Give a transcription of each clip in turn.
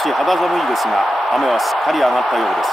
し肌寒いですが雨はすっかり上がったようです。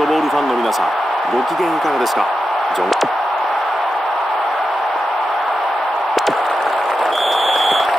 フットボールファンの皆さんご機嫌いかがですか？ジョン。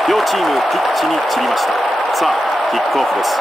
両チームピッチに散りました。さあキックオフです。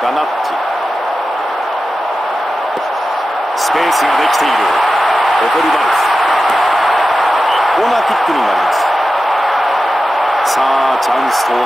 ガナッチ。スペースができている。オフェルバルスコーナーキックになります。さあチャンス到来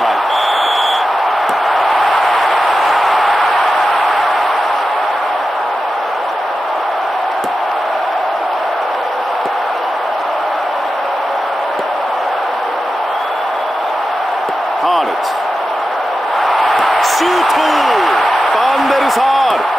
ハーレットシュートファンデルサール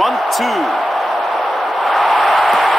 ワンツーフ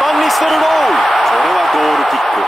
ァンニステルローこれはゴールキック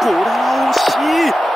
これは惜しい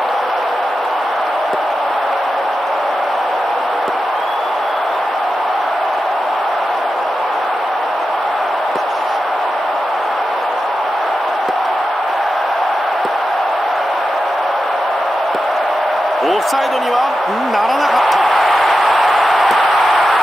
オフサイドにはならなかった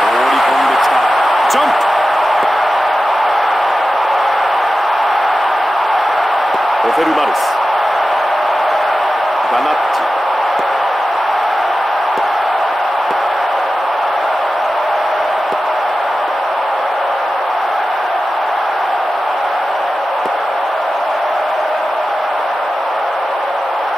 放り込んできたジャンプオフェルマルスガナッチ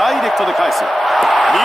ダイレクトで返すミ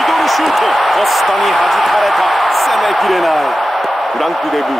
ドルシュートポストに弾かれた攻めきれないフランク・デブール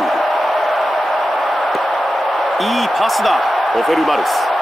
いいパスだオフェルマルス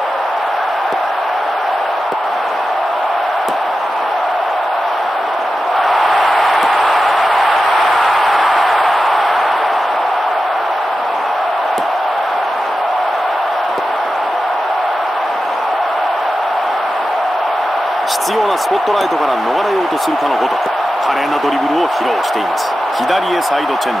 必要なスポットライトから逃れようとするかのごとく華麗なドリブルを披露しています。左へサイドチェンジ。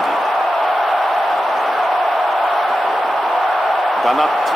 ガナッチ。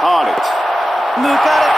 ハーレッツ。抜かれ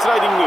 スライディング。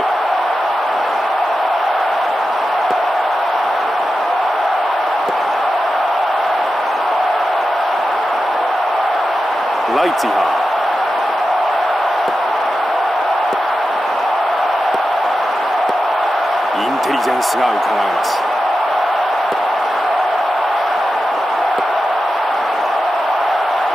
ライツィハー。インテリジェンスがうかがえます。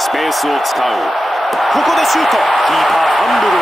スペースを使う。ここでシュート。キーパーハンブル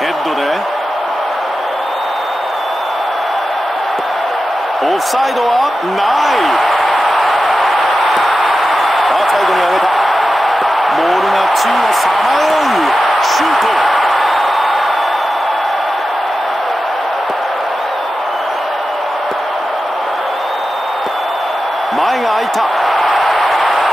ヘッドで。オフサイドはない。ファーサイドに上げた。ボールが宙をさまよう。シュート。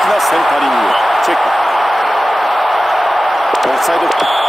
Մեկնա Սենթարինի։ Չեք։ Օֆսայդը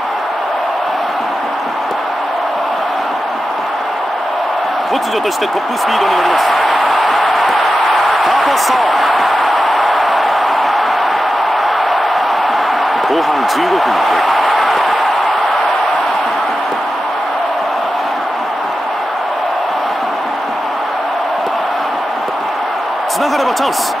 つながればチャンス。ガン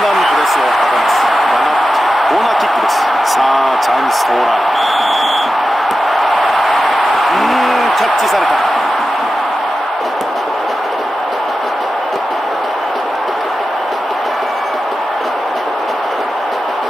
ガンプレスをかけます。ダナッチコーナーキックです。さあチャンス到来。うーんキャッチされた。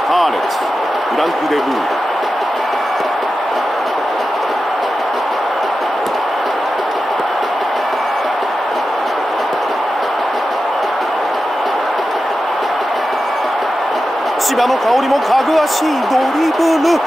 ハーレッツフランク・デ・ブー香りもかぐわしいドリブル。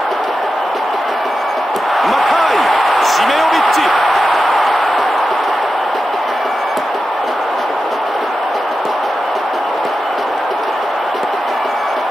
マカイシメオビッチ。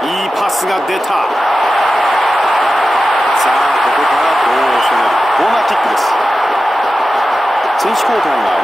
いいパスが出た。さあここからどう攻めるコーナーキックです。選手交代が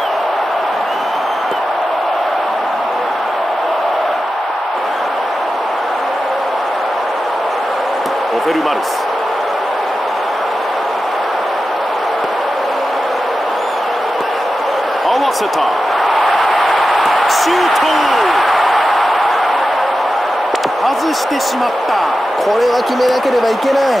決めなければいけない。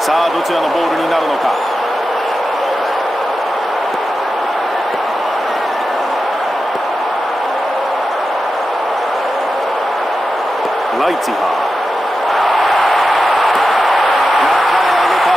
さあどちらのボールになるのか。ライツィハー中へ上げた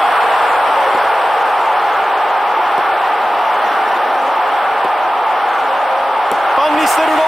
ファンニステルロー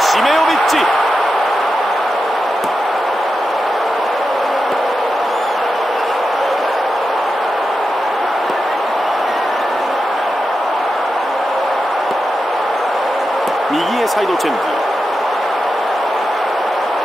シメオビッチ右へサイドチェンジ。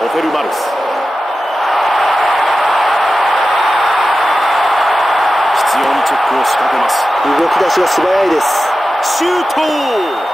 オフェルマルス。必要にチェックを仕掛けます。動き出しが素早いです。シュート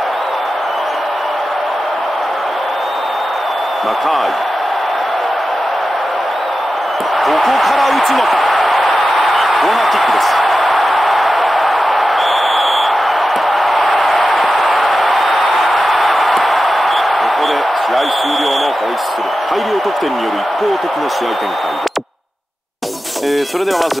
試合展開、えー、それではまず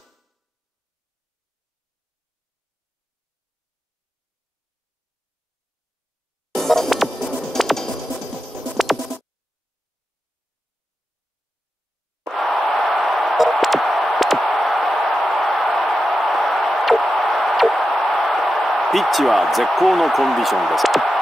ピッチは絶好のコンディションです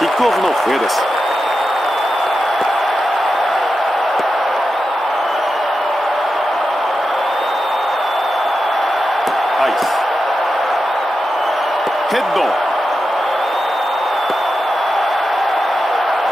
キックオフの笛です。アイスヘッド。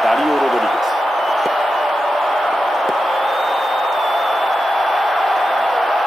ダリオ・ロドリゲス。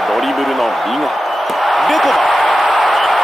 ドリブルのリガレコバ。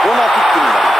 コーナーキックになります。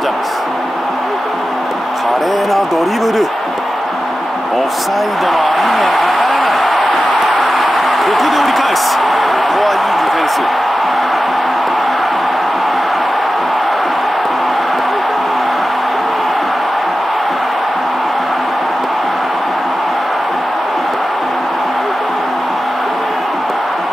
ジャムス。華麗なドリブル。オフサイドの網がかからない。ここで折り返す。ここはいいディフェンス。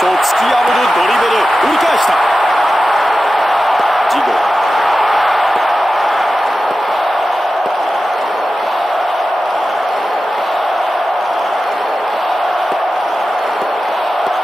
手を突き破るドリブル折り返した。ジゴ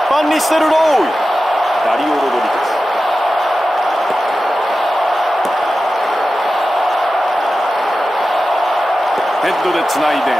ファンにしてるローイ。ダリオ・ロドリゲス。ヘッドでつないで。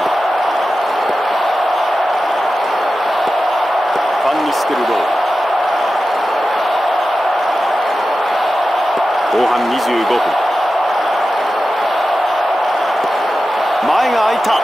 25分。前が開いた。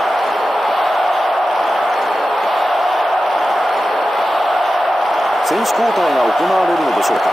選手交代が行われるのでしょうか。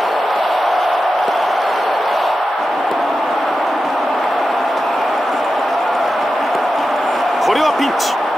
これはピンチ。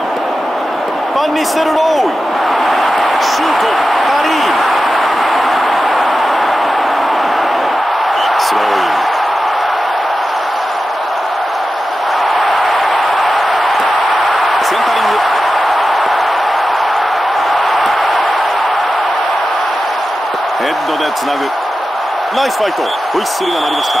ナイスファイト。ホイッスルが鳴りました。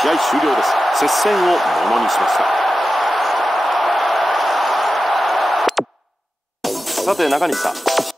試合終了です。接戦をものにしました。さて中西さん。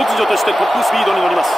突如としてトップスピードに乗ります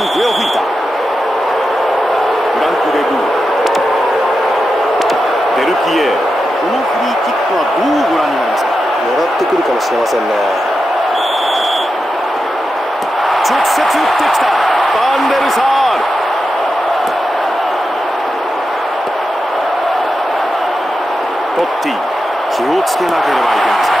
けなければいけません。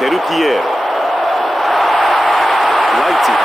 デルピエーロ。ライツィが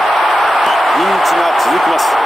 ピンチが続きます。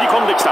り込んできた。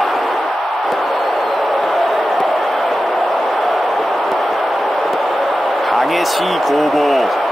激しい攻防。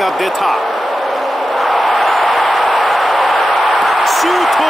が出た。シュート。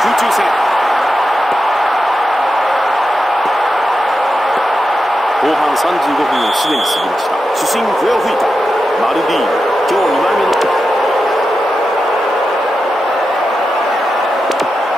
空中戦。後半35分をすでに過ぎました。主審笛を吹いた。マルディー今日2枚目の。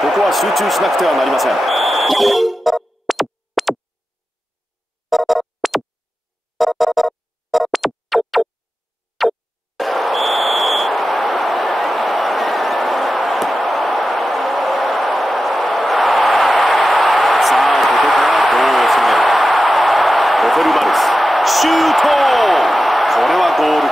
ここは集中しなくてはなりません。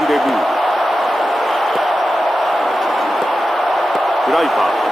デー。フライパー。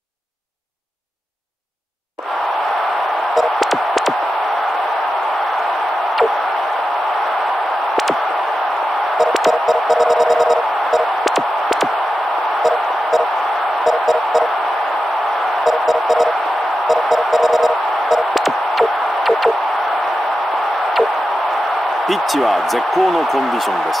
ピッチは絶好のコンディションです。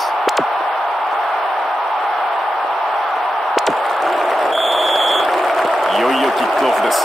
いよいよキックオフです。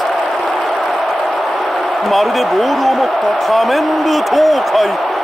まるでボールを持った仮面舞踏会。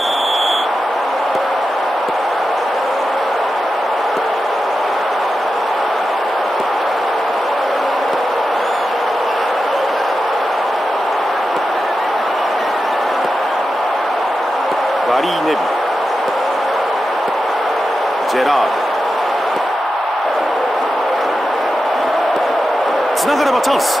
ながらもチャンス。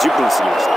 10分過ぎました。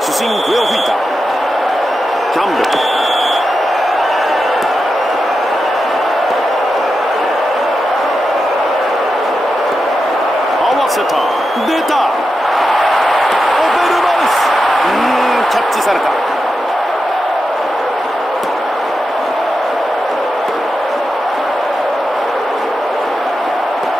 主審笛を吹いたキャンベル。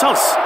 Santos.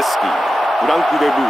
レスキーフランク・デ・ブール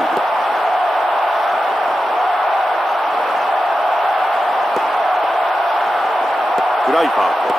フライパ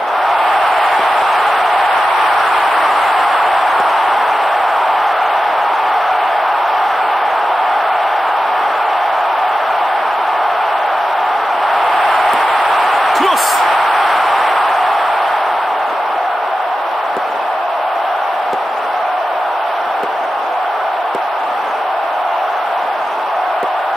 ー。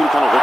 する可能性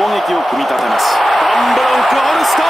攻撃を組み立てます。フンブロンクホルスト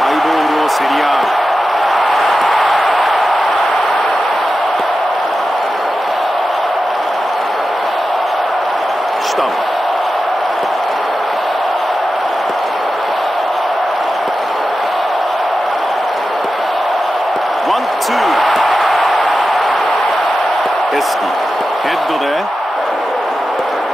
ハイボールを競り合う。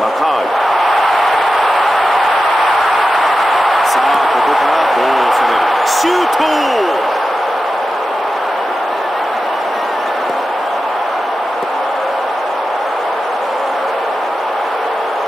マカーイさあここからどう攻めるシュート。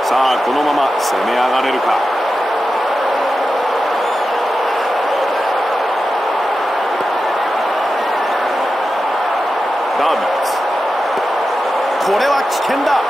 さあこのまま攻め上がれるかダービッツこれは危険だ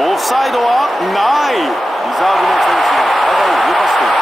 オフサイドはない。リザーブの選手が体を動かしている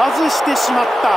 外してしまった。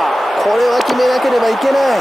これは決めなければいけない。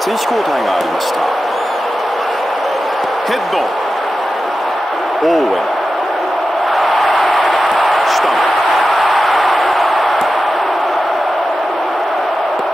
選手交代がありました。ヘッド。オーウェンシュタ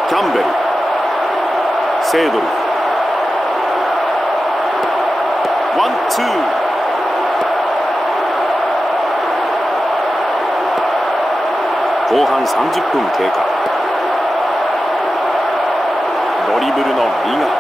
ンキャンベル。セードル。ワンツー。後半30分経過。ドリブルのリガボ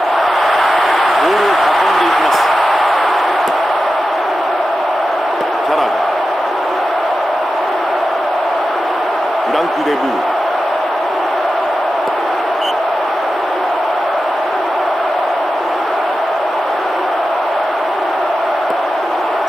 ールを運んでいきます。キャラガー。フランク・デブー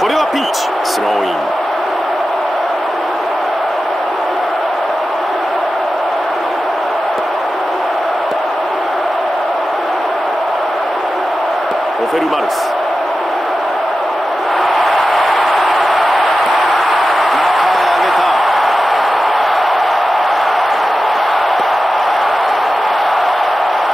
これはピンチスローインフェルマルス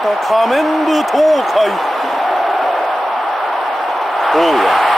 った仮面舞踏会。王は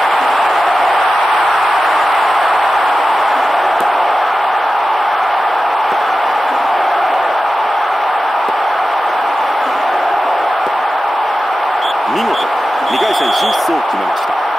見事。2回戦進出を決めました。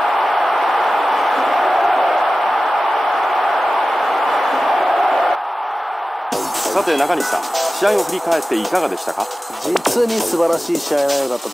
さて中西さん試合を振り返っていかがでしたか？実に素晴らしい試合内容だったと